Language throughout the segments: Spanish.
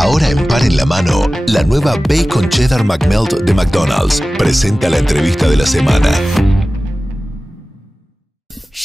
Ahora en par en la mano, la nueva Bacon Cheddar McMelt de McDonald's presenta la entrevista de la semana.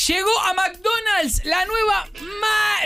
Llegó a McDonald's la nueva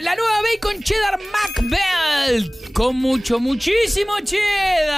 la nueva bacon cheddar McBelt con mucho muchísimo cheddar.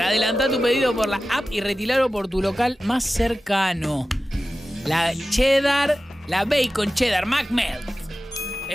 Adelanta tu pedido por la app y retíralo por tu local más cercano. La cheddar, la bacon cheddar McMelt.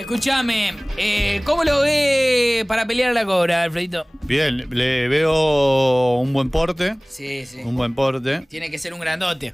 Escúchame, eh, ¿cómo lo ve para pelear a la cobra, Alfredito? Bien, le veo un buen porte. Sí, sí. Un buen porte. Tiene que ser un grandote.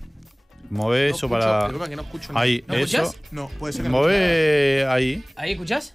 Mové eso para. Que no escucho nada. Ahí, ¿No eso. escuchás? No, puede ser que no Mové ahí. ¿Ahí escuchás?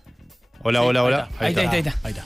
Hola, hola, hola. Ahí está, ahí está, ahí está. Ahí está.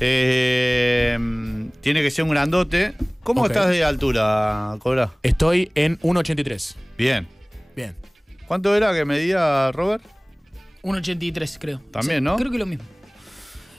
Eh, tiene que ser un grandote. ¿Cómo Ok. estás de altura, Cobra? Estoy en 1.83. Bien. Bien. ¿Cuánto era que medía Robert? 1.83 creo. También, Sí, ¿no? Creo que lo mismo.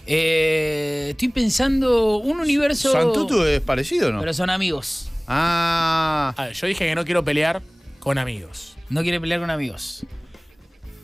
Eh, estoy pensando un universo... Santutu es parecido, ¿no? Pero son amigos. Ah. A ver, yo dije que no quiero pelear con amigos. No quiere pelear con amigos.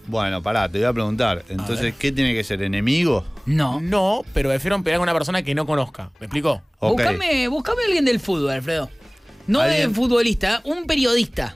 Bueno, pará, te voy a preguntar. Entonces. ¿qué tiene que ser? ¿Enemigo? No. No, pero prefiero pelear con una persona que no conozca. ¿Me explico? Ok. Buscame, buscame a alguien del fútbol, Alfredo. No de futbolista, un periodista.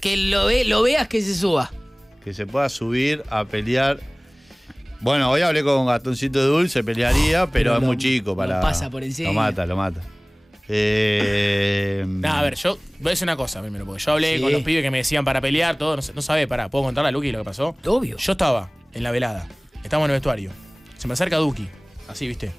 Que lo, ve, lo veas que se suba. Que se pueda subir a pelear. Bueno, hoy hablé con Gatoncito de Dulce, pelearía, pero, Pero es lo- muy chico para. lo pasa por encima. Lo mata, lo mata. Eh, Nah, a ver, yo voy a decir una cosa primero, porque yo hablé Sí. con los pibes que me decían para pelear, todo, no, no sabe, pará, ¿puedo contarle a Lucky lo que pasó? Obvio. Yo estaba en la velada, estábamos en el vestuario. Se me acerca Duki, así, ¿viste?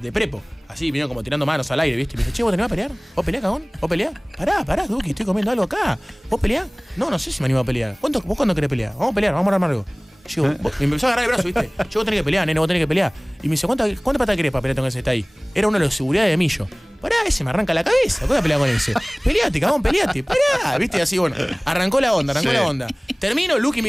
De prepo, así, vino como tirando manos al aire, ¿viste? Y me dice, che, ¿vos te animás a pelear? ¿Vos peleás, cagón? ¿Vos peleás? Pará, pará, Duki, estoy comiendo algo acá. ¿Vos peleás? No, no sé si me animo a pelear. ¿Cuánto, ¿Vos cuándo querés pelear? Vamos a pelear, vamos a armar algo. Yo, vos- me empezó a agarrar el brazo, ¿viste? Yo vos tenés que pelear, nene, vos tenés que pelear. Y me dice, ¿cuánta, cuánta plata querés para pelear con ese que está ahí? Era uno de los seguridad de Millo. Pará, ese me arranca la cabeza. ¿Cómo voy a pelear con ese? Peleate, cagón, peleate. Pará, ¿viste? Y así, bueno, arrancó la onda, arrancó Sí. la onda. Termino, Lucky me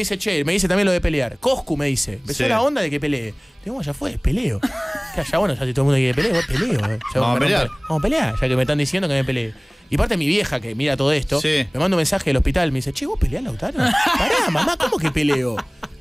dice, che, me dice también lo de pelear. Coscu me dice, empezó Sí. la onda de que pelee. Digo, ya fue, peleo. Ya, ya, bueno, ya si todo el mundo quiere pelear, peleo. eh. Ya Vamos a pelear. Vamos a pelear, ya que me están diciendo que me pelee. Y aparte mi vieja que mira todo esto, Sí. me manda un mensaje del hospital, me dice, che, ¿vos peleás, Lautaro? Pará, mamá, ¿cómo que peleo?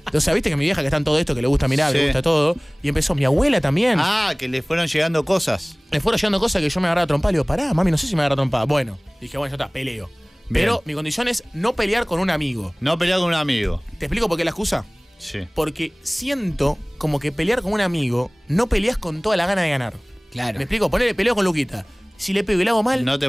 Entonces, viste que mi vieja que está en todo esto, que le gusta mirar, que Sí. le gusta todo, y empezó mi abuela también. Ah, que le fueron llegando cosas. Me fueron llegando cosas que yo me agarraba a trompar. Le digo, pará, mami, no sé si me agarra a trompar. Bueno, dije, bueno, ya está, peleo. Pero mi condición es no pelear con un amigo. No pelear con un amigo. ¿Te explico por qué la excusa? Sí. Porque siento como que pelear con un amigo no peleas con toda la gana de ganar. Claro. ¿Me explico? Ponerle peleo con Luquita. Si le pego y le hago mal, No te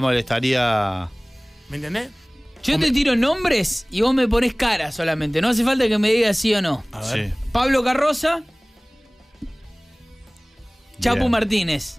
molestaría. ¿me entendés? Yo te tiro nombres y vos me pones cara solamente. No hace falta que me digas sí o no. A ver. Sí. Pablo Carroza, Chapu Bien. Martínez.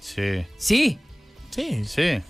Sí. ¿Sí? Sí. Sí.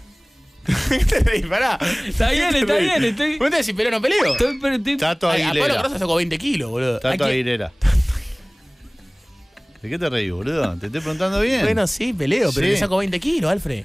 ¿Qué te reís? Pará. Está bien, está bien, estoy- ¿Vos te si peleo o no peleo? Estoy- pero estoy- Tato Ay, a Pablo. Carroza sacó 20 kilos, boludo. Tato. Aguilera. ¿De qué te reís, boludo? Te estoy preguntando bien. Bueno, sí, peleo, pero Sí. le saco 20 kilos, Alfred.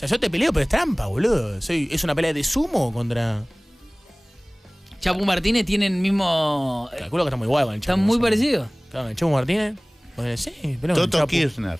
O sea, yo te peleo, pero es trampa, boludo. Soy, es una pelea de sumo contra. Chapu Martínez tienen el mismo. eh, Calculo que está muy guay con el Chapo. Están muy parecidos. Claro, el Chapo Martínez. Pues, sí, el Toto. Kirchner.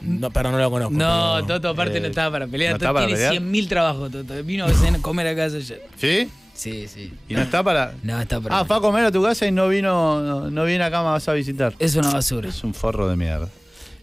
No, pero no lo conozco. No, pero- Toto aparte eh, no estaba para pelear. ¿no está Toto para tiene pelear? 100.000 trabajos, Toto. Vino a comer a casa ayer. ¿Sí? Sí, sí. ¿Y no está para.? No, está para Ah, fue a comer a tu casa y no vino, no, no viene acá, me vas a visitar. Es una basura. Es un forro de mierda.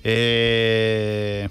Eh,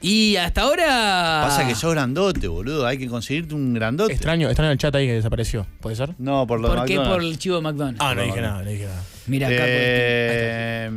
Y hasta ahora. Pasa que sos grandote, boludo. Hay que conseguirte un grandote. Extraño, extraño el chat ahí que desapareció. ¿Puede ser? No, por lo ¿Por qué? Por el chivo de McDonald's. Ah, no No, dije nada, no dije nada. Mira acá. Eh,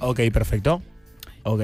Ok, perfecto. Ok.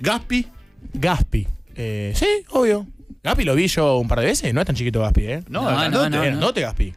Gaspi. Gaspi. Eh, sí, obvio. Gaspi lo vi yo un par de veces. No es tan chiquito Gaspi, ¿eh? No, No, es no, grandote. no, Es no. grandote Gaspi.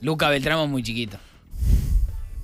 Luca Beltramo es muy chiquito.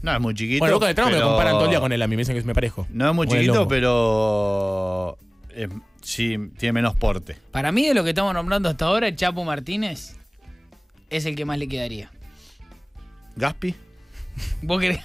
No, es muy chiquito. Bueno, Luca de Tramo me pero- comparan todo el día con él. A mí me dicen que me parejo. No es muy chiquito, pero. eh, sí, tiene menos porte. Para mí, de lo que estamos nombrando hasta ahora, el Chapo Martínez es el que más le quedaría. Gaspi. ¿Vos querés?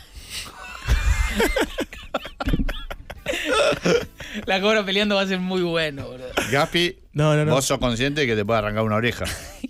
La cobra peleando va a ser muy bueno, boludo. Gaspi. No, no, no. Vos sos consciente de que te puede arrancar una oreja.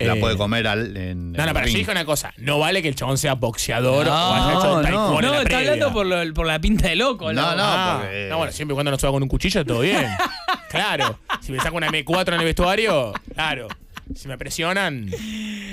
La Eh, puede comer al, en. No, no, pero ring. yo dije una cosa. No vale que el chabón sea boxeador No, o haya hecho no. taekwondo en No, la está hablando por, lo- por la pinta de loco. No, no. Ah, porque- no, bueno, siempre y cuando no se va con un cuchillo, todo bien. claro. Si me saco una M4 en el vestuario, claro. Si me presionan,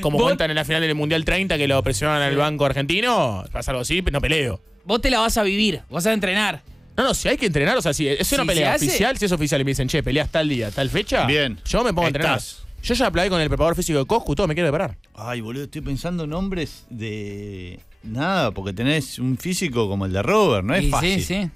como Vos- cuentan en la final del Mundial 30 que lo presionan al banco argentino, pasa algo así, no peleo. Vos te la vas a vivir, vas a entrenar. No, no, si hay que entrenar, o sea, si es una Si pelea hace- oficial, si es oficial y me dicen, che, peleas tal día, tal fecha, Bien. yo me pongo a entrenar. Estás. Yo ya hablé con el preparador físico de Coscu, todo me quiere preparar. Ay, boludo, estoy pensando nombres de. Nada, porque tenés un físico como el de Robert, no es Sí, fácil. Sí, sí.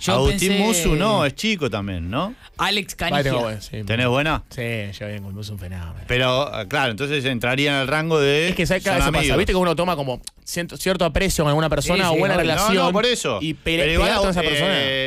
Yo Agustín pensé- Musu no, es chico también, ¿no? Alex Ahí tengo, Canigia. bueno, sí. ¿Tenés buena? Sí, yo bien con Musu un fenómeno. Pero, ah, claro, entonces entraría en el rango de. Es que ¿sabes qué son a veces pasa? Viste que uno toma como ciento- cierto aprecio con alguna persona Sí, o sí, buena obvio. relación. No, no, por eso. Y pele- Pero igual, con esa eh,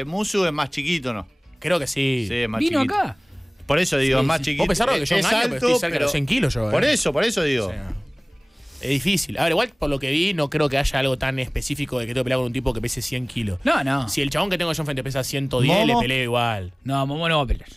persona. Musu es más chiquito, ¿no? Creo que sí. Sí, es más Vino chiquito. acá. Por eso digo, Sí, es más sí. chiquito. Vos pensás que yo es un año, pero estoy cerca de los 100 kilos yo, eh. Por eso, por eso digo. O sea, es difícil. A ver, igual por lo que vi, no creo que haya algo tan específico de que tengo que pelear con un tipo que pese 100 kilos. No, no. Si el chabón que tengo yo enfrente pesa 110, ¿Momo? le peleo igual. No, Momo no va a pelear.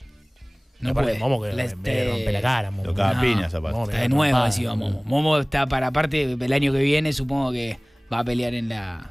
No Aparte, puede. Momo que me, me rompe la cara, Momo. Lo caga No. piña, esa parte. Momo me Está de nuevo trompada, encima Momo. Momo está para aparte el año que viene, supongo que va a pelear en la.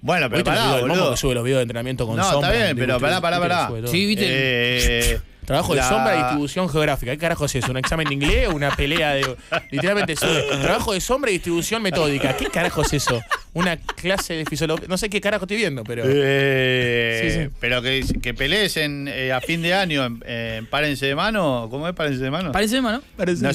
Bueno, pero ¿Viste los pará, del Momo que sube los videos de entrenamiento con No, sombra? está bien, pero pará, pará, viste que pará. Sí, viste. Eh, Trabajo de la- sombra y distribución geográfica. ¿Qué carajo es eso? ¿Un examen de inglés o una pelea de. Literalmente. Trabajo de sombra y distribución metódica. ¿Qué carajo es eso? Una clase de fisiología. No sé qué carajo estoy viendo, pero. Eh, Sí, sí. Pero que, que pelees en, eh, a fin de año en, en Párense de Mano, ¿cómo es Párense de Mano? Parece ¿no? no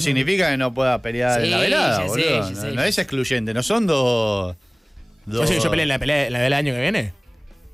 significa que no pueda pelear en Sí, la velada, sé, boludo. no, sé. no es excluyente, no son dos. ¿No dos sé que yo peleé en la pelea la del año que viene?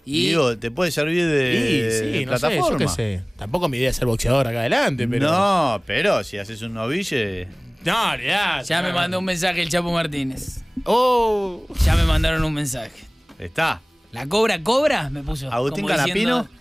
Y Digo, te puede servir de, Sí, sí, de no sé, yo plataforma. qué sé. Tampoco mi idea es ser boxeador acá adelante, pero. No, pero si haces un noville. No, ya. ya me mandó un mensaje el Chapo Martínez. Oh. Ya me mandaron un mensaje. Está. ¿La cobra cobra? Me puso. Agustín como diciendo- Canapino.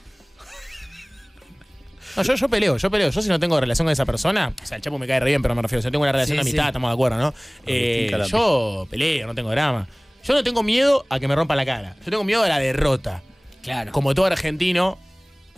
No, yo, yo peleo, yo peleo. Yo si no tengo relación con esa persona, o sea, el chapo me cae re bien, pero me refiero, si no tengo una relación Sí, a mitad, sí. estamos de acuerdo, ¿no? Eh, yo peleo, no tengo drama. Yo no tengo miedo a que me rompa la cara. Yo tengo miedo a la derrota. Claro. Como todo argentino,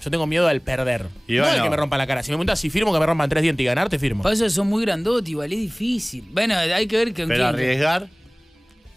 yo tengo miedo al perder. Y no al bueno. que me rompa la cara. Si me preguntas si firmo que me rompan tres dientes y ganar, te firmo. Para eso son muy grandotes, igual es difícil. Bueno, hay que ver que Pero arriesgar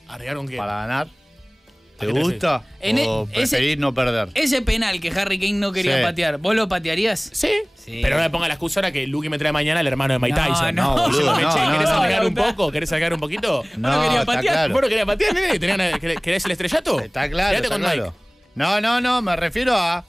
¿Arriesgar con qué? para ganar. ¿A ¿Te gusta? En ¿O e- ese- preferís no perder? Ese penal que Harry Kane no quería Sí. patear, ¿vos lo patearías? Sí. Sí. Pero no me ponga la excusa ahora que Lucky me trae mañana el hermano de Mike No, Tyson. no, boludo, Diciéndome, no, che, no, ¿querés no, no, un no. poco? ¿Querés sacar un poquito? No, quería está patear. claro. ¿Vos no querías patear, querés- ¿Querés el estrellato? Está claro, Quédate está con claro. Mike. No, no, no, me refiero a.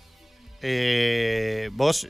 eh, vos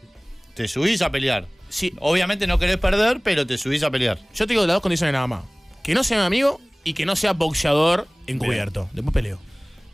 te subís a pelear. Sí. Obviamente no querés perder, pero te subís a pelear. Yo te digo las dos condiciones nada más. Que no sea mi amigo y que no sea boxeador encubierto. Después peleo.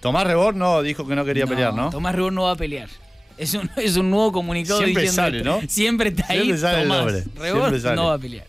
Tomás Rebor no dijo que no quería pelear, ¿no? Tomás Rebor no va a pelear. Es un, es un nuevo comunicado Siempre diciendo sale. ¿no? Siempre está ahí. Siempre sale el Tomás nombre. Rebor sale. no va a pelear.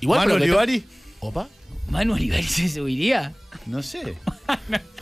Igual Manu Olivari, Opa. ¿Manu Olivari se subiría? no sé.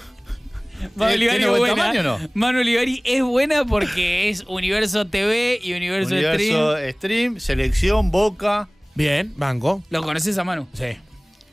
Manu Olivari ¿Tiene es buen buena. tamaño o no? Manu Olivari es buena porque es Universo TV y Universo, Universo Stream. Stream, selección, Boca. Bien, banco. ¿Lo conoces a Manu? Sí.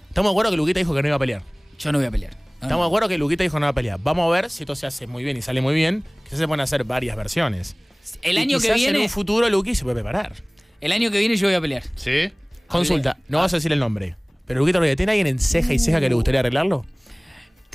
Estamos de acuerdo que Luquita dijo que no iba a pelear. Yo no voy a pelear. No, Estamos de no. acuerdo que Luquita dijo que no va a pelear. Vamos a ver si esto se hace muy bien y sale muy bien. Quizás se pueden hacer varias versiones. El Y año que quizás viene, En un futuro Luqui se puede preparar. el año que viene yo voy a pelear. ¿Sí? Consulta, no vas a decir el nombre. Pero Luquita ¿tiene alguien en ceja y ceja que le gustaría arreglarlo?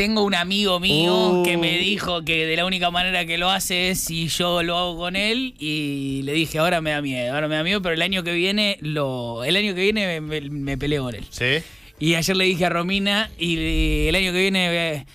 Tengo un amigo mío Uh. que me dijo que de la única manera que lo hace es si yo lo hago con él y le dije ahora me da miedo, ahora me da miedo, pero el año que viene lo, el año que viene me, me peleo con él. ¿Sí? Y ayer le dije a Romina y el año que viene eh,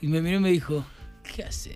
y me miró y me dijo ¿qué haces?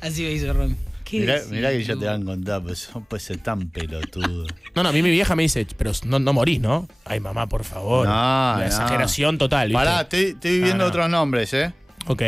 Así me hizo Romy. ¿Qué Mirá, que ya te van a contar, pues no puede ser tan pelotudo. No, no, a mí mi vieja me dice, pero no, no morís, ¿no? Ay, mamá, por favor. No, La no. exageración total, ¿viste? Pará, estoy, estoy viendo No, no. otros nombres, ¿eh? Ok.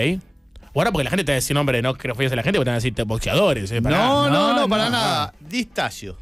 Ahora porque la gente te va a decir nombre, no que no fíes a la gente, porque te van a decir boxeadores, ¿eh? Pará. No, no, no, no, para no. nada. Distacio.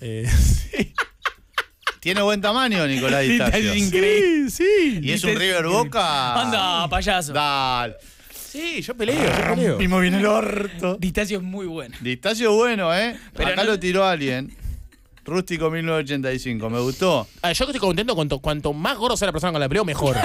Eh, sí. Tiene buen tamaño, Nicolás Distacio. Es increíble. Sí, sí. ¿Y es un River Boca? Anda, payaso. Dale. Sí, yo peleo, yo peleo. Primo viene el orto. Distacio es muy bueno. Distacio bueno, ¿eh? Pero Acá no- lo tiró alguien. Rústico 1985, me gustó. Ah, yo estoy contento cuanto, cuanto más gordo sea la persona con la que peleo, mejor.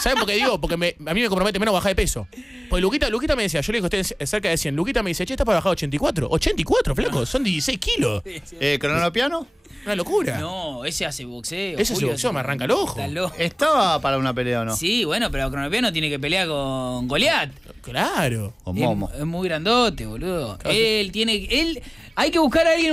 ¿Saben por qué digo? Porque me- a mí me compromete menos bajar de peso. Porque Luquita, Luquita me decía, yo le digo, usted es cerca de 100. Luquita me dice, che, está para bajar 84. 84, flaco, son 16 kilos. Eh, ¿Cronopiano? Una locura. No, ese hace boxeo. Ese hace boxeo, me arranca el ojo. Está loco. ¿Estaba para una pelea o no? Sí, bueno, pero Cronopiano tiene que pelear con Goliat. Claro. Con Es, Momo. es muy grandote, boludo. Claro. Él tiene. Él. Hay que buscar a alguien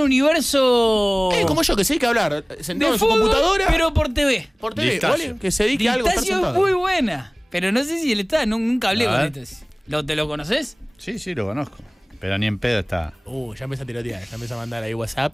universo. Eh, como yo, que sé que hablar sentado de en su fútbol, computadora. Pero por TV. por TV. ¿vale? Que se dedique a algo. es sentado. muy buena. Pero no sé si él está. nu- Nunca hablé con ver. Distacio. ¿Lo, ¿Te lo conoces? Sí, sí, lo conozco. Pero ni en pedo está. Uh, ya empieza a tirotear, ya empieza a mandar ahí WhatsApp.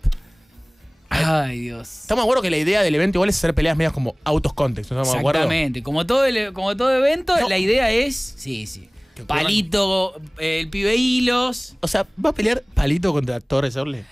Ay, Dios. Estamos de acuerdo que la idea del evento igual es hacer peleas medias como autos context, ¿no estamos de acuerdo? Exactamente. Como todo, el- como todo evento, No. la idea es. Sí, sí. Palito, el pibe hilos. O sea, ¿va a pelear Palito contra Torres Orle?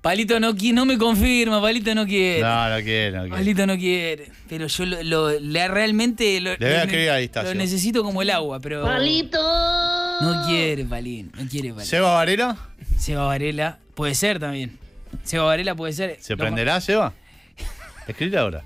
Palito no, qui- no me confirma, Palito no quiere. No, no quiere, no quiere. Palito no quiere. Pero yo lo, lo- le- realmente lo, Le voy a lo- escribir a distancia. lo necesito como el agua, pero. ¡Palito! No quiere, Palín. No quiere, Palín. ¿Seba Varela? Seba Varela. Puede ser también. Seba Varela puede ser. ¿Se Lo- prenderá, Seba? Escribe ahora.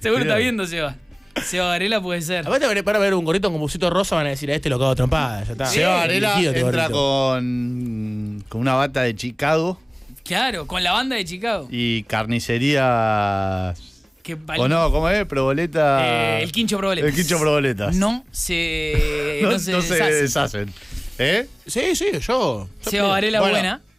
Seguro está viendo, Seba. Seba Varela puede ser. Aparte, para ver un gorrito con busito rosa van a decir a este lo cago trompada, ya está. Seba Varela Dirigido este entra gorrito. con, con una bata de Chicago Claro, con la banda de Chicago. y carnicerías. Que ¿O no? ¿Cómo es? Proboleta. Eh, el quincho proboletas. El quincho proboletas. No se. no, no se, no se deshace. deshacen. ¿Eh? Sí, sí, yo. yo Seba. Varela Bueno, buena.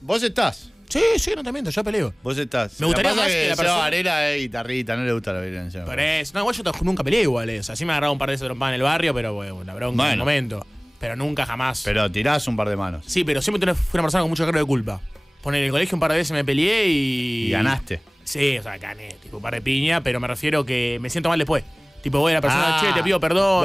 Vos estás. Sí, sí, no te miento, yo peleo. Vos estás. Me gustaría más que la persona- Varela es guitarrita, no le gusta la violencia. Por eso. No, igual yo nunca peleé igual, eh. O sea, sí me agarraba un par de trompadas en el barrio, pero bueno, la bronca en el Bueno. momento. Pero nunca jamás. Pero tirás un par de manos. Sí, pero siempre fui una persona con mucho cargo de culpa. Poner en el colegio un par de veces me peleé y. Y ganaste. Sí, o sea, gané, tipo un par de piña, pero me refiero que me siento mal después. Tipo, voy a la persona, Ah, che, te pido perdón.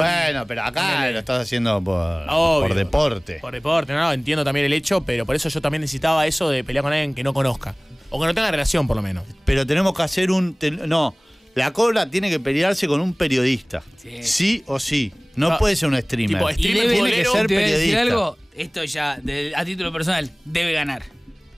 Bueno, pero acá Ponele. lo estás haciendo por, Obvio. por deporte. Por deporte, no, entiendo también el hecho, pero por eso yo también necesitaba eso de pelear con alguien que no conozca. O que no tenga relación, por lo menos. Pero tenemos que hacer un. ten- no, la cobra tiene que pelearse con un periodista. Sí. Sí, o sí. No puede ser un streamer. tipo, Y streamer debe, tiene que futbolero, ser te voy a decir periodista. algo. Esto ya, de- a título personal, debe ganar.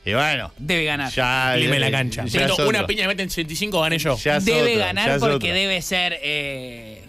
Y bueno, Debe ganar. ya. En la eh, cancha. ya una piña, meten 85, gané yo. Ya es debe otro, ya ganar es porque otro. debe ser eh,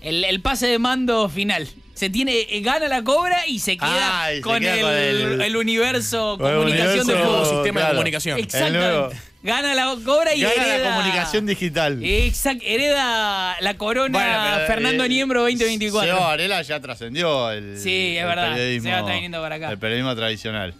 el, el pase de mando final. Se tiene, eh, gana la cobra y se queda, Ah, y se con, queda el, con el- el universo con el comunicación de universo, fútbol. sistema de comunicación. Nuevo. Exactamente. Gana la cobra y Gana hereda, la comunicación digital. Exacto, hereda la corona Bueno, pero, Fernando eh, Niembro 2024. Seba Varela ya trascendió el. Sí, es el verdad. periodismo- Seba está viniendo para acá. El periodismo tradicional.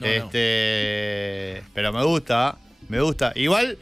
No, no. este. Pero me gusta, me gusta. Igual,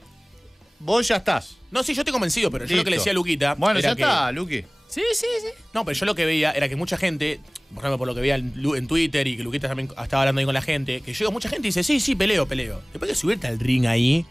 vos ya estás. No, sí, yo estoy convencido, pero yo lo que le Listo. decía a Luquita. Bueno, ya que- está, Luqui. Sí, sí, sí. No, pero yo lo que veía era que mucha gente, por ejemplo, por lo que veía en Twitter y que Luquita también estaba hablando ahí con la gente, que llega mucha gente y dice, sí, sí, peleo, peleo. Después de subirte al ring ahí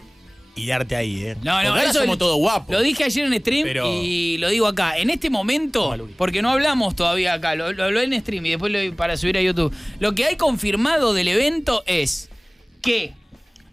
y darte ahí, ¿eh? No, Porque no, ahora eso somos lo- todos guapos. Lo dije ayer en stream Pero- y lo digo acá. En este momento, porque no hablamos todavía acá, lo, lo hablé en stream y después lo para subir a YouTube. Lo que hay confirmado del evento es que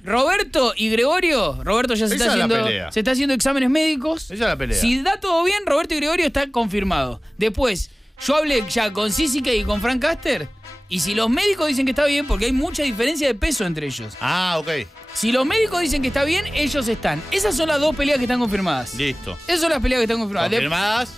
Roberto y Gregorio, Roberto ya se Esa está haciendo se está haciendo exámenes médicos. Esa es la pelea. Si da todo bien, Roberto y Gregorio está confirmado. Después, yo hablé ya con Sisica y con Frank Caster. Y si los médicos dicen que está bien, porque hay mucha diferencia de peso entre ellos. Ah, ok. Si los médicos dicen que está bien, ellos están. Esas son las dos peleas que están confirmadas. Listo. Esas son las peleas que están confirmadas. Confirmadas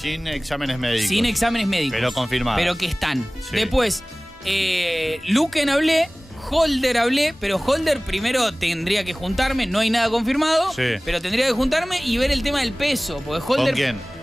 sin exámenes médicos. sin exámenes médicos. Pero confirmadas. Pero que están. Sí. Después, eh, Luken hablé, Holder hablé, pero Holder primero tendría que juntarme, no hay nada confirmado, Sí. pero tendría que juntarme y ver el tema del peso. Porque Holder. ¿Con quién?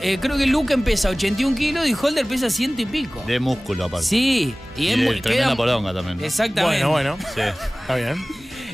Eh, creo que Luken pesa 81 kilos y Holder pesa ciento y pico. De músculo, aparte. Sí, y, Y es de muy. tremenda queda- poronga también. ¿no? Exactamente. Bueno, bueno, Sí. está bien.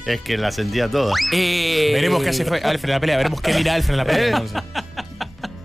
Es que la sentía toda. Eh, Veremos qué hace Fre- Alfred en la pelea, veremos qué mira Alfred en la pelea. ¿Eh? entonces.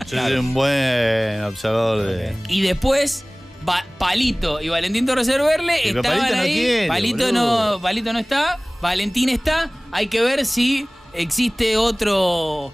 Yo soy un buen observador de. Y después, Va- Palito y Valentín Torres pero estaban Palito no ahí. quiere, Palito, boludo. no, Palito no está. Valentín está. Hay que ver si existe otro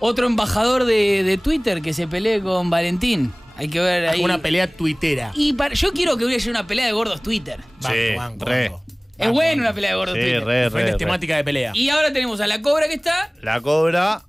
otro embajador de, de Twitter que se pelee con Valentín. Hay que ver ahí. Una pelea tuitera. Y para- yo quiero que hubiera una pelea de gordos Twitter. Sí, banco, re. Es buena una pelea de gordos Sí, Twitter. re, re, re. temáticas de pelea. Y ahora tenemos a la cobra que está. La cobra.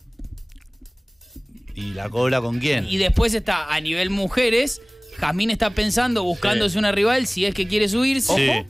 ¿Y la cobra con quién? Y después está a nivel mujeres. Jazmín está pensando, buscándose Sí. una rival si es que quiere subirse. Sí.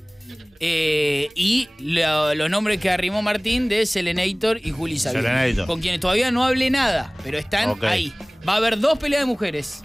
Eh, y lo- los nombres que arrimó Martín de Selenator y Juli. Selenator. Con quienes todavía no hablé nada, pero están ahí. Va a haber dos peleas de mujeres.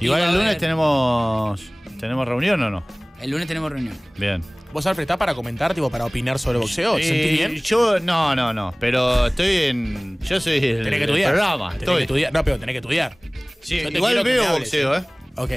Igual el lunes haber- tenemos. ¿Tenemos reunión o no? El lunes tenemos reunión. Bien. ¿Vos, Alfred, estás para comentar, tipo, para opinar sobre boxeo? ¿Te sentís Eh, bien? Yo, no, no, no. Pero estoy en. Yo soy el, Tenés que el estudiar. programa. Tenés Estoy. que estudiar. No, pero tenés que estudiar. Sí, igual veo boxeo, ¿eh? Ok.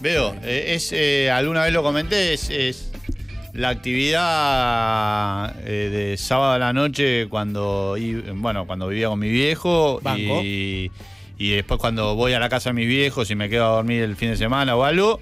Veo. Eh, es, eh, alguna vez lo comenté, es, es la actividad eh, de sábado a la noche cuando, bueno, cuando vivía con mi viejo Banco. y, y después cuando voy a la casa de mis viejos y me quedo a dormir el fin de semana o algo,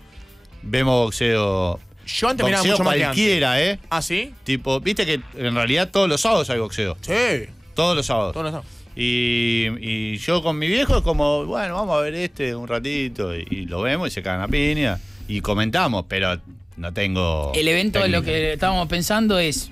vemos boxeo. Yo antes miraba boxeo mucho más que antes. cualquiera, ¿eh? ¿Ah, sí? Tipo, viste que en realidad todos los sábados hay boxeo. Sí. Todos los sábados. Todos los sábados. Y, y yo con mi viejo es como, bueno, vamos a ver este un ratito. Y, y lo vemos y se cagan a piña. Y comentamos, pero no tengo. El evento de lo técnica. que estábamos pensando es,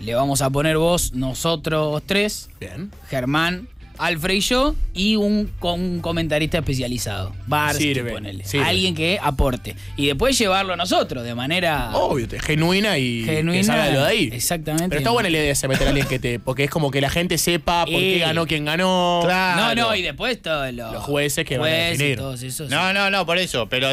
le vamos a poner vos, nosotros tres, Bien. Germán, Alfred y yo, y un, con un comentarista especializado. Barsky, Sirve, ponele. sirve. Alguien que aporte. Y después llevarlo nosotros de manera Obvio, genuina y genuina. que salga de lo de ahí. Exactamente. Pero está buena la idea de ese meter a alguien que te. Porque es como que la gente sepa por qué Eh. ganó quien ganó. Claro. No, no, y después todos los, Los jueces que van a definir. todos esos. No, no, no, por eso. Pero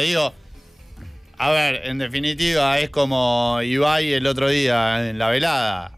digo, a ver, en definitiva, es como Ibai el otro día en la velada.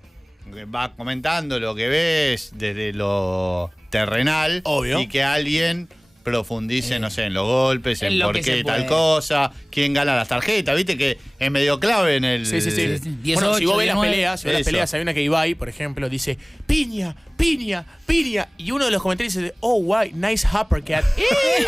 Va comentando lo que ves desde lo terrenal. Obvio. Y que alguien profundice, Eh. no sé, en los golpes, En en, lo por qué tal cosa, quién gana las tarjetas. Viste que es medio clave en el. Sí, sí, sí. sí. bueno, si 18, vos ves las 19. peleas, si ves las peleas, hay una que Ibai, por ejemplo, dice piña, piña, piña. Y uno de los comentarios dice, oh, guay, nice uppercut. ¿Eh?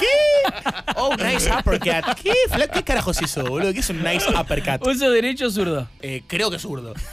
¿Qué? Oh, nice uppercut. ¿Qué? ¿Qué carajos hizo, boludo? ¿Qué es un nice uppercut? ¿Uso derecho o zurdo? Eh, creo que zurdo.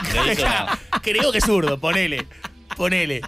Creo que zurdo, ponele. Ponele.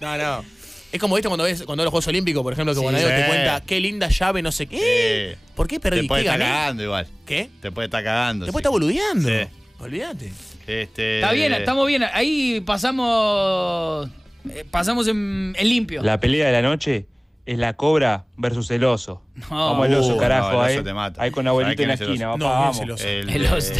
No, no. Es como viste cuando ves cuando ves los Juegos Olímpicos, por ejemplo, que Sí. Bonadeo te cuenta qué linda llave, no sé qué. Sí. ¿Por qué perdí? Te puede ¿Qué estar gané? cagando igual. ¿Qué? Te puede estar cagando. Después sí. está boludeando. Sí. Olvídate. Este, Está bien, estamos bien. Ahí pasamos. eh, pasamos en, en limpio. La pelea de la noche es la cobra versus el oso. No. Vamos el oso, Uh, carajo, no, el ahí. oso te mata. Ahí con abuelito ¿Sabés en la esquina, papá, No, vamos. es el oso. El oso,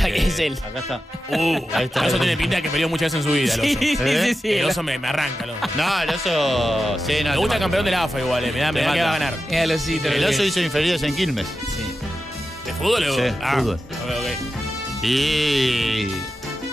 que es él. Acá está. Uh, Ahí está. el oso tiene pinta de que peleó muchas veces en su vida, el oso. Sí, sí, ¿Eh? sí, sí. El oso me, me arranca, el oso. No, el oso. Sí, no, Me gusta mata. el campeón de la AFA igual, eh, me da, me da que va a ganar. El osito. El lo oso hizo inferiores en Quilmes. Sí. ¿De fútbol o? Sí, ah, fútbol. ok, ok. Y.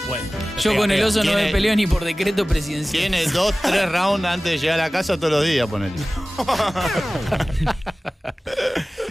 Bueno. Yo con el oso no me peleo ni por decreto presidencial. Tiene dos, tres rounds antes de llegar a la casa todos los días, ponele.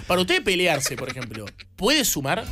Para usted pelearse, por ejemplo, ¿puede sumar?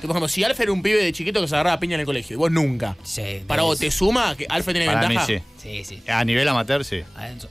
Por ejemplo, si Alfa era un pibe de chiquito que se agarraba piña en el colegio y vos nunca. Sí, Para vos, ¿te suma que Alfa tiene Para mí ventaja? sí. Sí, sí. A nivel amateur, sí.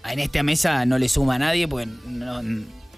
En esta mesa no le suma a nadie porque no,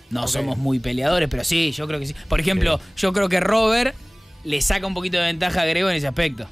no somos muy peleadores, pero sí, yo creo que sí. Por ejemplo, yo creo que Robert le saca un poquito de ventaja a Grego en ese aspecto.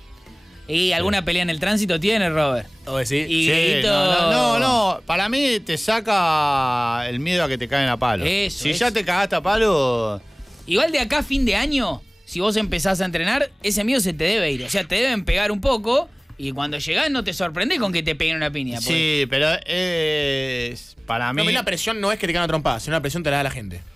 Y alguna pelea en el tránsito tiene Robert. ¿O? Y Sí, Greguito- no, no, no, no. Para mí te saca el miedo a que te caen a palo. Eso, si eso. ya te cagaste a palo. Igual de acá a fin de año, si vos empezás a entrenar, ese miedo se te debe ir. O sea, te deben pegar un poco y cuando llegás no te sorprende con que te peguen una piña. porque- Sí, pero es. Para mí. No, a mí la presión no es que te caigan a trompadas, sino la presión te la da la gente.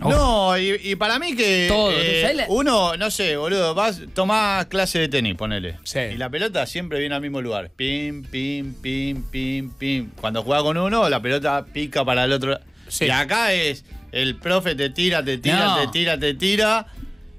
No, y, y para mí que Todo, eh, ¿sabes la- uno, no sé, boludo, vas, tomás clase de tenis, ponele. Sí. Y la pelota siempre viene al mismo lugar. Pim, pim, pim, pim, pim. Cuando juega con uno, la pelota pica para el otro. Sí. Y acá es, el profe te tira, te tira, No. te tira, te tira.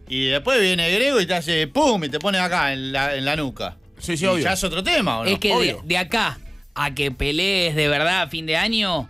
Y después viene Grego y te hace pum y te pone acá en la, en la nuca. Sí, sí, Y obvio. Ya es otro tema, ¿o no? Es que de, de acá a que pelees de verdad a fin de año,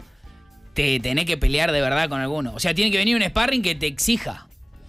te tenés que pelear de verdad con alguno. O sea, tiene que venir un sparring que te exija.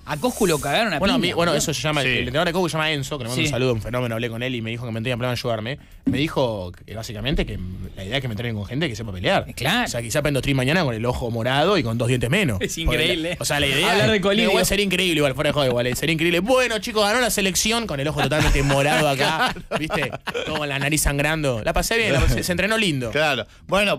A Coscu lo cagaron a Bueno, a piña, mí- bueno, eso se llama. Sí. El entrenador de Coco se llama Enzo, que le mando Sí. un saludo, un fenómeno. Hablé con él y me dijo que me tenía en ayudarme. Me dijo que básicamente que la idea es que me entrenen con gente que sepa pelear. Eh, claro. O sea, quizá aprendo stream mañana con el ojo morado y con dos dientes menos. Es increíble. La- o sea, la idea. Hablar de colidio. igual sería increíble, igual, fuera de juego, igual. eh, Sería increíble. Bueno, chicos, ganó la selección con el ojo totalmente morado acá. ¿Viste? Todo con la nariz sangrando. La pasé bien, la pasé- se entrenó lindo. Claro. Bueno,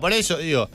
por eso digo,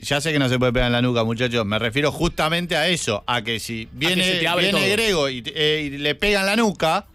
ya sé que no se puede pegar en la nuca, muchachos. Me refiero justamente a eso, a que si viene, abre viene. Grego y, eh, y le pega en la nuca,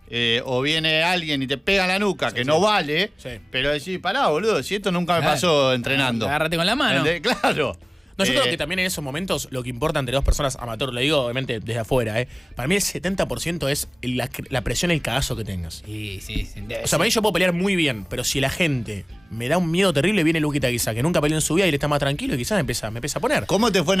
eh, o viene alguien y te pega en la nuca, que no vale, Sí. pero decís, pará, boludo, si esto nunca me Claro. pasó entrenando. Agárrate con la mano. Claro. No, yo Eh, creo que también en esos momentos lo que importa entre dos personas amateur, lo digo obviamente desde afuera, ¿eh? para mí el 70% es la, la presión y el cagazo que tengas. Sí, sí. sí, O sea, para mí yo puedo pelear muy bien, pero si la gente me da un miedo terrible, viene Luquita quizá, que nunca peleó en su vida y le está más tranquilo y quizás me empieza, me empieza a poner. ¿Cómo te fue en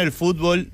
el fútbol?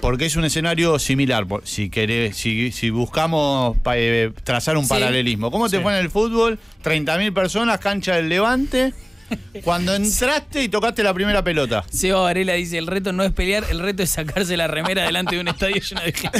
Porque es un escenario similar, si querés, si, si buscamos pa- eh, trazar un Sí. paralelismo. ¿Cómo te Sí. fue en el fútbol? 30.000 personas, cancha del Levante. Cuando entraste y tocaste la primera pelota. Seba Varela dice, el reto no es pelear, el reto es sacarse la remera delante de un estadio lleno de gente.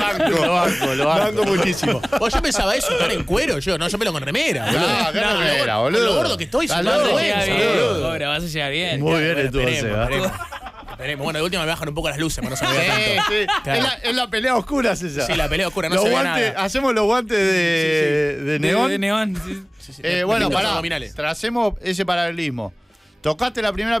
Lo banco, lo banco. muchísimo. Vos yo pensaba eso, estar en cuero, yo, no, yo pelo con remera, boludo. No, qué No, remera, boludo. Lo gordo que estoy, loco. Vas a llegar bien. Cobra, vas a llegar bien. Muy bien esperemos, Seba. Esperemos. Esperemos. Bueno, de última me bajan un poco las luces para no saber Sí, tanto. sí. Claro. Es, la, es la pelea oscura es esa. Sí, la pelea oscura, no Los se ve guantes- nada. Hacemos los guantes de, de neón. De neón, sí. Sí, sí. Eh, bueno, pará. Tracemos ese paralelismo. Tocaste la primera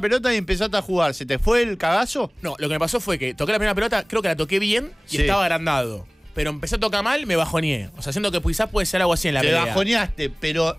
pelota y empezaste a jugar. ¿Se te fue el cagazo? No, lo que me pasó fue que toqué la primera pelota, creo que la toqué bien y Sí. estaba agrandado. Pero empecé a tocar mal, me bajoneé. O sea, siento que quizás puede ser algo así en la te pelea. bajoneaste, pero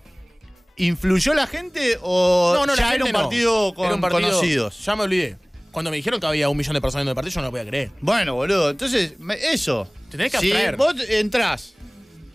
¿influyó la gente o No, no, la ya era gente un no. partido con Era un partido- conocidos? Ya me olvidé. Cuando me dijeron que había un millón de personas en el partido, yo no lo podía creer. Bueno, boludo, entonces, me- eso. Te tenés que si abstraer. vos entrás,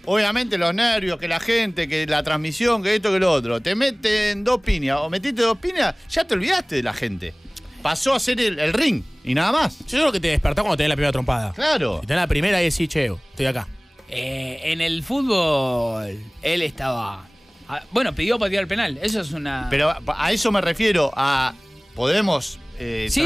obviamente los nervios, que la gente, que la transmisión, que esto, que lo otro, te meten dos piñas o metiste dos piñas, ya te olvidaste de la gente. Pasó a ser el, el ring y nada más. Yo creo que te despertás cuando tenés la primera trompada. Claro. Si tenés la primera y decís, che, estoy acá. Eh, en el fútbol, él estaba. ah, Bueno, pidió patear el penal. Eso es una. Pero a- a eso me refiero, a podemos eh, Sí, sí,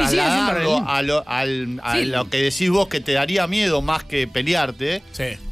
trasladarlo a, lo, al- a Sí. lo que decís vos que te daría miedo más que pelearte,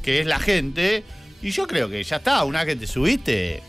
que es la gente. Y yo creo que ya está, una vez que te subiste,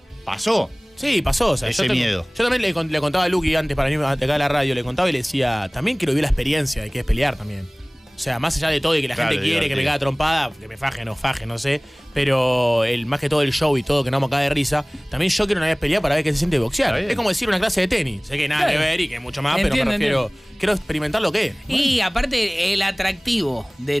pasó. Sí, pasó. O sea, Ese yo, miedo. yo también le, le contaba a Lucky antes para venir acá a la radio, le contaba y le decía, también quiero vivir la experiencia de que es pelear también. O sea, más allá de todo y que la Claro, gente quiere que me caga trompada, que me faje, no faje, no sé. Pero el, más que todo el show y todo, que no me cae de risa, también yo quiero una vez pelear para ver qué se siente boxear. Es como decir una clase de tenis. Sé que nada Claro. que ver y que mucho más, Entiendo, pero me refiero. Quiero experimentar lo que es. Y aparte, el atractivo de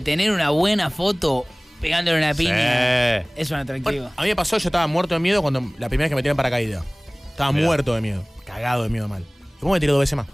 tener una buena foto pegándole una piña. Sí. Es un atractivo. Bueno, a mí me pasó, yo estaba muerto de miedo cuando la primera vez que me tiré en paracaídas. Estaba muerto de miedo. Cagado de miedo mal. ¿Y cómo me tiré dos veces más?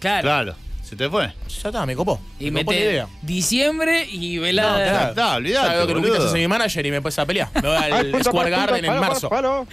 claro. Claro, se te fue. Ya está, me copó. Y me copó la mete idea. diciembre y No, velada. Ya claro. está, olvidate, veo que Luquitas boludo. es mi manager y me empieza a pelear. Me voy al punto Square Garden en marzo. palo.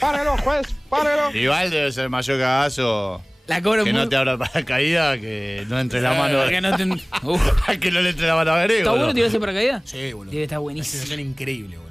Páralo, juez, páralo. Igual debe ser el mayor cagazo La cobro que muy- no te abra para caída, que no entre la mano. Que no te- Uf. que no le entre la mano a Grego. ¿Está bueno ¿no? tirarse paracaídas? Sí, boludo. Debe estar buenísimo. increíble, boludo.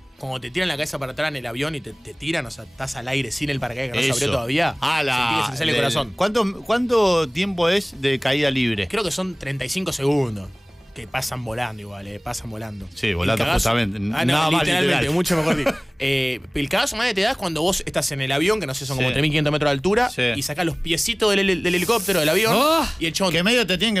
Cuando te tiran la cabeza para atrás en el avión y te, te tiran, o sea, estás al aire sin el paracaídas que no se abrió todavía. Ah, la. se te sale el corazón. ¿Cuánto, ¿Cuánto tiempo es de caída libre? Creo que son 35 segundos. Que pasan volando igual, eh, pasan volando. Sí, volando cagazo- justamente. Ah, no, Nada más literalmente, literal. mucho mejor dicho. Eh, el cagazo más que te das cuando vos estás en el avión, que no sé, son como Sí. 3.500 metros de altura, Sí. y sacás los piecitos del, hel- del helicóptero, del avión, Oh. y el chabón Que medio te tienen que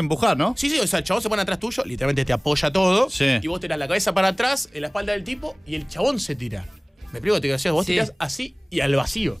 empujar, ¿no? Sí, sí, o sea, el chabón se pone atrás tuyo, literalmente te apoya todo. Sí. Y vos tirás la cabeza para atrás, en la espalda del tipo, y el chabón se tira. Me explico, te decías, vos Sí. tirás así y al vacío.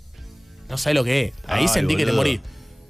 No sabes lo que es. Ahí Ay, sentí que te boludo.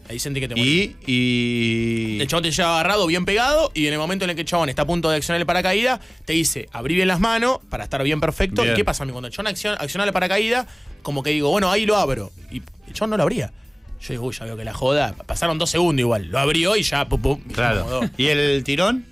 Ahí sentí que te. Y. y... El chabón te lleva agarrado, bien pegado, y en el momento en el que el chabón está a punto de accionar el paracaídas, te dice, abrí bien las manos para estar bien perfecto. Bien. ¿Y qué pasa a mí? Cuando el chabón acciona, acciona el paracaídas, como que digo, bueno, ahí lo abro. Y el chabón no lo abría. Yo digo, uy, ya veo que la joda. Pasaron dos segundos igual. Lo abrió y ya, pum, pum. y Claro. ¿Y el tirón?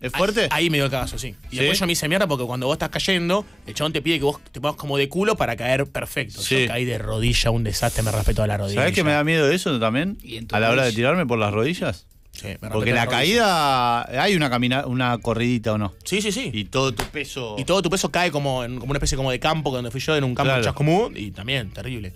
¿Es fuerte? Ahí, ahí me dio el cagazo, sí. Y ¿Sí? después yo me hice mierda porque cuando vos estás cayendo, el chabón te pide que vos te pongas como de culo para caer perfecto. Sí. Yo caí de rodilla, un desastre, me respeto a la rodilla. ¿Sabés que me da miedo eso también? Y en tu A la hora de tirarme por las rodillas. Sí, me Porque la caída. Hay una camina, una corridita o no. Sí, sí, sí. Y todo tu peso. Y todo tu peso cae como en como una especie como de campo, donde fui yo, en un campo Claro. en Chascomún, y también, terrible.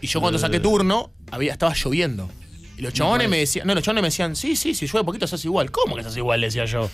Y yo cuando saqué turno, había, estaba lloviendo. Y los chabones me decían, no, los chabones me decían, sí, sí, si llueve poquito se hace igual. ¿Cómo que se hace igual? Le decía yo.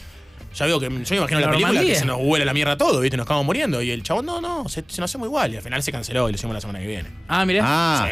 Ya veo que yo me imagino la película Normandía. que se nos huele la mierda todo, ¿viste? Nos acabamos muriendo. Y el chabón, no, no, se, se nos hacemos igual. Y al final se canceló y lo hicimos la semana que viene. Ah, mirá. Ah.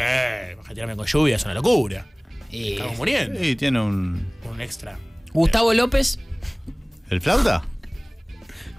Sí, tirarme con lluvia, es una locura. Y- Estamos muriendo. Sí, tiene un. Un extra. Gustavo López ¿El flauta?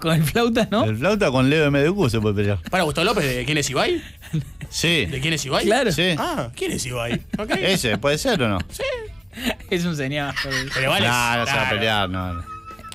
Con el flauta, ¿no? El flauta con Leo MDQ se puede pelear. Para Gustavo López, ¿de quién es Ibai? Sí. ¿De quién es Ibai? Claro. Sí. Ah, ¿quién es Ibai? Ese, ¿puede ser o no? Es un señor. Pero vale. no, no se va a pelear, no. no.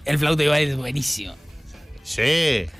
El flauta igual es buenísimo. Sí.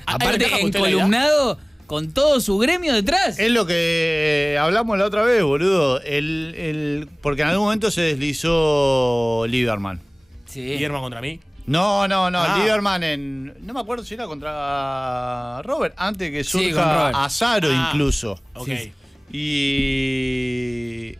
Ah, ¿hay Aparte, encolumnado con todo su gremio detrás. Es lo que hablamos la otra vez, boludo. El, el, porque en algún momento se deslizó Lieberman. Sí. Guillermo contra mí. No, no, no. Ah. Lieberman en. No me acuerdo si era contra Robert, antes que Sí, surja Robert. Azaro Ah. incluso. Ok. Sí. Y.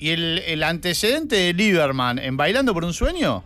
Y el, el antecedente de Lieberman en Bailando por un Sueño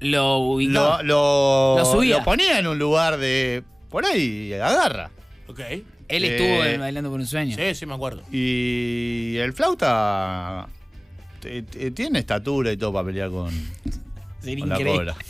Lo ubicó. lo, lo, Lo subía. lo ponía en un lugar de. Por ahí, agarra. Ok. Él Eh, estuvo en Bailando por un sueño. Sí, sí, me acuerdo. Y el flauta. te- te- Tiene estatura y todo para pelear con, Sería con la increíble. cobra.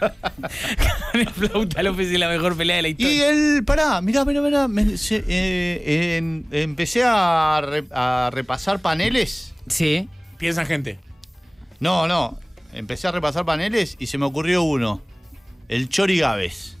el flauta López es la mejor pelea de la Y historia. el. Pará, mirá, mirá, mirá. me- se- eh, en- empecé a, re- a repasar paneles. Sí. Piensa gente. No, no. Empecé a repasar paneles y se me ocurrió uno. El Chori Gávez.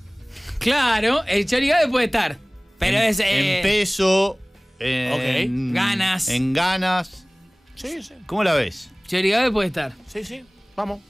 Claro, el Chorigabe puede estar. Pero en, es. eh, en peso. En Ganas. En ganas. Sí, sí. ¿Cómo la ves? Chorigabe puede estar. Sí, sí. Vamos.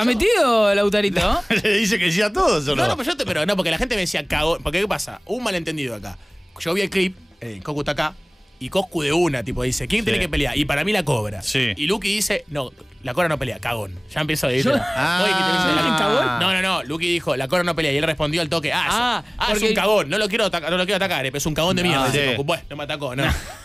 ¿Está metido, Lautarito? Le dice que sí a todos, ¿o no? No, no, pero, yo te- pero no, porque la gente me decía cagón. Porque ¿qué pasa? Hubo un malentendido acá. Yo vi el clip, eh, Coscu está acá, y Coscu de una, tipo, dice, ¿quién Sí. tiene que pelear? Y para mí la cobra. Sí. Y Lucky dice, no, la cobra no pelea, cagón. Ya empiezo a decir. Ah. No, no, no. Lucky dijo, la cobra no pelea. Y él respondió al toque, ah, Ah, es- ah, es un cagón. No lo quiero atacar, no lo quiero atacar, eh, pero es un cagón de No, mierda. sí. Bueno, no me atacó, no.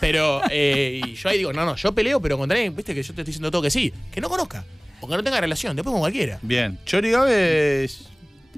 pero, eh, y yo ahí digo, no, no, yo peleo, pero contra alguien, viste que yo te estoy diciendo todo que sí. Que no conozca. O que no tenga relación, después con cualquiera. Bien. Chori Gávez.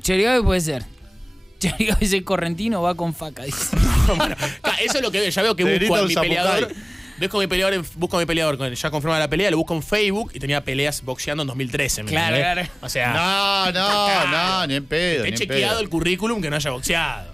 Chorigabe puede ser. Chorigabe es correntino, va con faca, dice. Bueno, ca- eso es lo que veo. Ya veo que Te busco a mi zapucay. peleador. Busco a mi peleador, en- busco a mi peleador ya confirmada la pelea, lo busco en Facebook y tenía peleas boxeando en 2013. ¿me Claro, entendés? claro. O sea, No, no, no, ni en pedo. he ni en chequeado pedo. el currículum que no haya boxeado.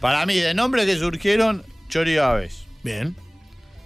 Para mí, de nombres que surgieron, Chori Gávez, Bien.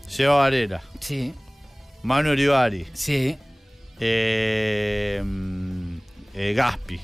Seba Varela, Sí, Manu Olivari, sí. Eh, eh, Gaspi.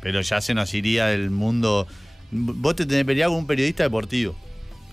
Pero ya se nos iría del mundo. Vos te tenés pelear con un periodista deportivo.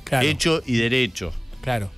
Claro. Hecho y derecho. Claro.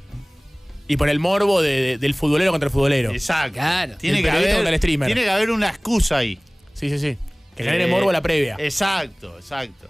Y por el morbo de- de- del futbolero contra el futbolero. Exacto. Claro. Tiene El que, haber, contra el streamer. tiene que haber una excusa ahí. Sí, sí, sí. Que genere Eh, morbo la previa. Exacto, exacto.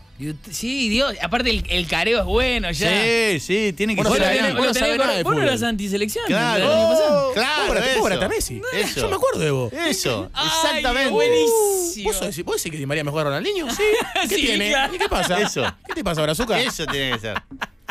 Sí, Dios. Aparte, el, el careo es bueno ya. Sí, sí, tiene que Vos Vos ser vos vos de Vos no eras antiselección. Claro. Oh, claro, ¿Vos vos para Messi? Eso. Yo me acuerdo de vos. Eso, Ay, exactamente. buenísimo. ¿Vos decís, ¿Vos decís que Di María mejor a Ronaldinho? Sí. ¿Qué Sí, tiene? claro. ¿Y qué pasa? Eso. ¿Qué te pasa, Brazuca? Eso tiene que ser.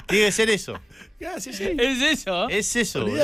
Tiene que ser eso. Ah, sí, sí. Es eso. Es eso. Va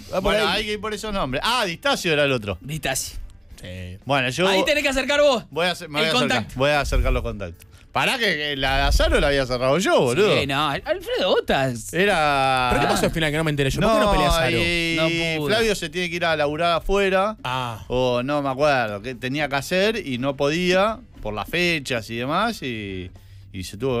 por Bueno, ahí. hay que ir por esos nombres. Ah, Distacio era el otro. Distasi. Sí. Bueno, yo Ahí tenés que acercar vos. voy a, hacer- me el voy, a acercar, voy a acercar los contactos. Pará que, la de Azaro la había cerrado yo, boludo. Sí, no, Alfredo Botas. Era. ¿Pero qué pasó al final que no me enteré yo? ¿Por qué no peleas Aro? y No. Flavio se tiene que ir a laburar afuera. Ah. O no me acuerdo, que tenía que hacer y no podía por las fechas y demás y, y se tuvo que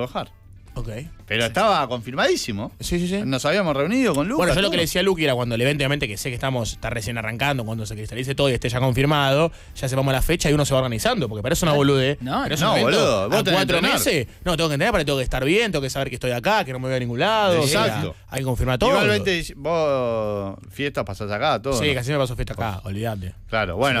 bajar. Ok. Pero estaba confirmadísimo. Sí, sí, sí. Nos habíamos reunido con Lucas. Bueno, yo lo que le decía a Lucky era cuando el evento, obviamente, que sé que estamos, está recién arrancando, cuando se cristalice todo y esté ya confirmado, ya sepamos la fecha y uno se va organizando, porque parece una bolude. No, pero no, boludo, vos a cuatro entrenar. meses. No, tengo que entrenar, pero tengo que estar bien, tengo que saber que estoy acá, que no me voy a ningún lado. Exacto. hay que confirmar todo. Igualmente, vos fiestas pasás acá, todo. Sí, ¿no? casi me pasó fiesta acá, olvídate. Claro, bueno,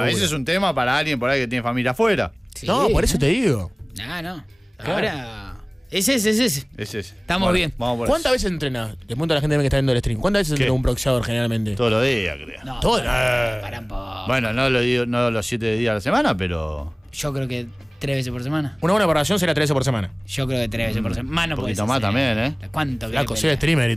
Seguro. ese es un tema para alguien por ahí que tiene familia afuera. Sí. No, por eso te digo. No, no. Claro. Ahora. Es ese, es ese. Es ese. Estamos Bueno, bien. Vamos por ¿Cuántas veces entrenas? Le pregunto a la gente que está viendo el stream. ¿Cuántas veces entrena un boxeador generalmente? Todos los días, creo. No, Todo. para, para un poco. Bueno, no lo digo, no los siete días a la semana, pero. Yo creo que tres veces por semana. Una buena preparación será tres veces por semana. Yo creo que tres veces por semana. Más no Un puede poquito más también, ¿eh? ¿Cuánto? Flaco, querés soy streamer y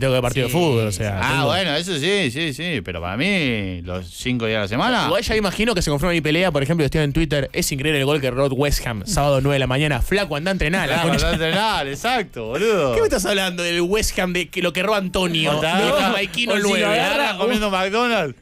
tengo que ver partido Sí, de fútbol, o sea. Ah, tengo- bueno, eso sí, sí, sí. Pero para mí, los cinco días a la semana. Igual ya imagino que se confirma mi pelea, por ejemplo, estoy en Twitter, es increíble el gol que Rod West Ham, sábado 9 de la mañana, flaco, anda a entrenar. la Claro, concha. entrenar, exacto, boludo. ¿Qué me estás hablando del West Ham de que lo que roba Antonio? ¿Está? del No. jamaiquino O si lo 9. agarra- Agarran comiendo McDonald's.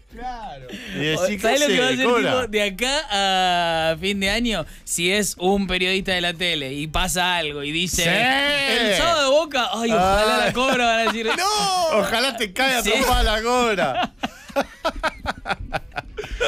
¿Sabes lo ¿qué que va a hace, hacer tipo, de acá a fin de año? Si es un periodista de la tele y pasa algo y dice Sí. el sábado de boca, ay, ojalá Ay. la cobra van a decir. ¡No! Ojalá te caiga Sí. trompada la cobra.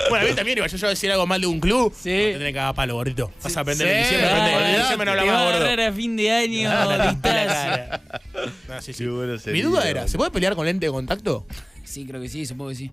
Bueno, a mí también, igual yo, yo decir algo mal de un club, Sí. no te tenés que cagar palo, gordito. Vas a aprender en Sí, diciembre, ay, aprender. en diciembre no Te habla va más a gordo. agarrar a fin de año Ah, la-. Ah, sí, sí. Bueno Mi duda era. ¿se puede pelear con lente de contacto? Sí, creo que sí, supongo que sí.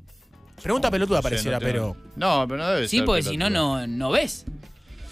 Pregunta pelotuda Sí, pareciera, pero... No, pero no debe Sí, ser porque si no, no, no ves.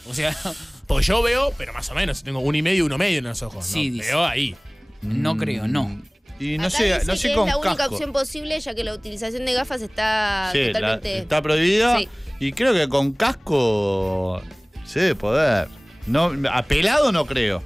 O sea, Pues yo veo, pero más o menos, tengo uno y medio y uno medio en los ojos. Sí, ¿no? dice. Veo ahí. no creo, no. Y no Acá sé, dice no sé que con es la única casco. opción posible, ya que la utilización de gafas está Sí, la- totalmente. está prohibida. Sí. Y creo que con casco se debe poder. No, apelado no creo.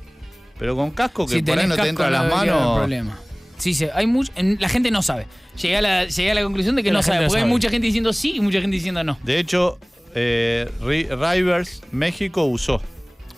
Pero con casco que Si por ahí tenés no te casco, entra a no las debería haber manos. problema. Sí, sí, hay mucho, en- la gente no sabe. Llegué a la, llegué a la conclusión de que Que no sabe, porque hay mucha gente diciendo sí y mucha gente diciendo no. De hecho, eh, Ri- Rivers México usó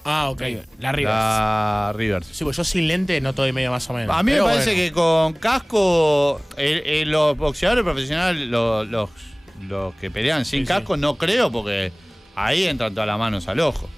Ah, ok. La Rivers. la Rivers. Sí, pues yo sin lente no estoy medio más o menos. A mí me parece bueno. que con casco, los boxeadores profesionales, los, los, los que pelean sin Sí, casco, no creo porque ahí entran todas las manos al ojo.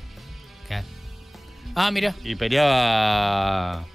Ah, mira. Y peleaba.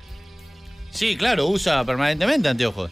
Sí, claro, usa permanentemente anteojos.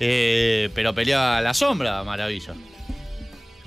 Eh, pero peleaba a la sombra, maravilla.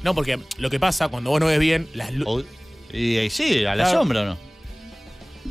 No, porque lo que pasa cuando vos no ves bien, las luces. Y, y sí, a la Claro. sombra o no.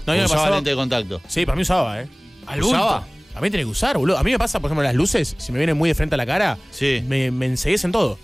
No, me Usaba pasaba- lente de contacto. Sí, para mí usaba, ¿eh? Al ¿Usaba? A mí tiene que usar, boludo. A mí me pasa, por ejemplo, las luces, si me vienen muy de frente a la cara, Sí. me, me enseguecen todo.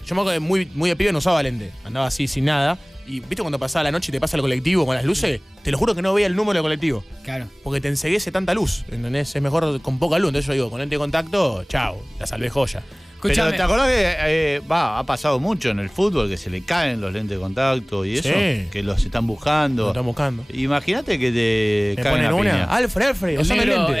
Yo me acuerdo que muy, muy de pibe no usaba lente. Andaba así sin nada. Y viste cuando pasaba la noche y te pasa el colectivo con las luces, te lo juro que no veía el número del colectivo. Claro. Porque te enseguece tanta luz. ¿Entendés? Es mejor con poca luz. Entonces yo digo, con lente de contacto, chao, la salvé joya. Pero Escúchame. ¿te acordás que eh, va, ha pasado mucho en el fútbol que se le caen los lentes de contacto y eso? Sí. Que los están buscando. Lo están buscando. Imagínate que te Me caen ponen una. piña. Alfred, Alfred, El negro, lente.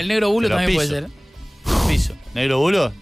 el negro bulo Pero también piso. puede ser. Piso. ¿Negro bulo?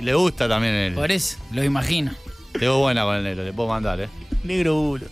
Le gusta también el. Por eso, lo imagino. Tengo buena con el negro, le puedo mandar, ¿eh? Negro bulo.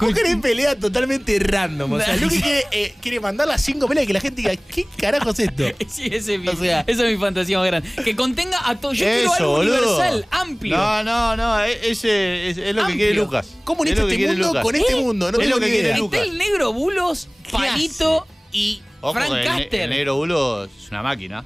Vos querés pelea totalmente random. O sea, Luke quiere, eh, quiere mandar las cinco peleas y que la gente diga, ¿qué carajo es esto? Sí, ese es mi, O sea- esa es mi fantasía más grande. Que contenga a todo. Yo quiero Eso, algo boludo. universal, amplio. No, no, no, e- ese es, es lo que Amplio. quiere Lucas. ¿Cómo Es uniste lo que este quiere mundo Lucas. con este ¿Eh? mundo? No Es tengo lo ni que quiere. Lucas. Está el negro bulos, ¿Qué palito y Ojo, Frank que el, ne- Caster. el negro bulo es una máquina.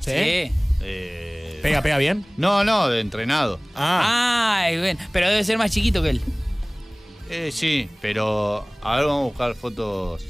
¿Sí? Sí. Eh, ¿Pega, pega bien? No, no, de entrenado. Ah. Ay, bien. Pero debe ser más chiquito que él. Eh, sí, pero a ver, vamos a buscar fotos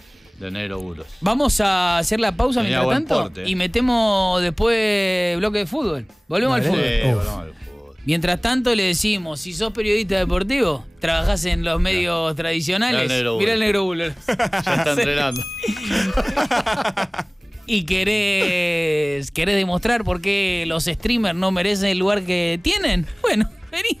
de negro bulos. Vamos a hacer la pausa Tenía mientras tanto porte. y metemos después bloque de fútbol. Volvemos al fútbol. Uf. volvamos al fútbol. Mientras tanto le decimos, si sos periodista deportivo, trabajás en los medios tradicionales, Mirá el negro mira el negro bulo. Ya está entrenando. y querés, querés demostrar por qué los streamers no merecen el lugar que tienen, bueno, vení.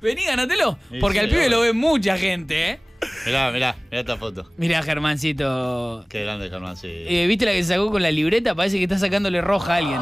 Vení, ganátelo. Sí, Porque sí, al pibe lo ve mucha gente, ¿eh? Mirá, mirá, mirá esta foto. Mirá, Germancito. Qué grande, Germán, sí. Eh, ¿Viste la que sacó con la libreta? Parece que está sacándole roja a alguien.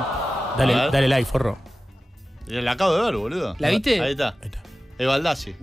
Dale, A dale like, forro. La acabo de ver, boludo. ¿La viste? Ahí está. Ahí está. Es Baldassi.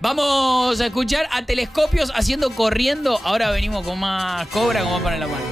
Vamos a escuchar a Telescopios haciendo corriendo. Ahora venimos con más cobra, como para la mano.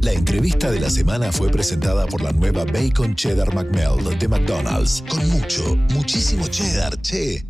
La entrevista de la semana fue presentada por la nueva Bacon Cheddar McMelt de McDonald's. Con mucho, muchísimo cheddar, che.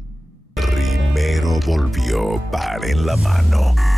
Primero volvió par en la mano.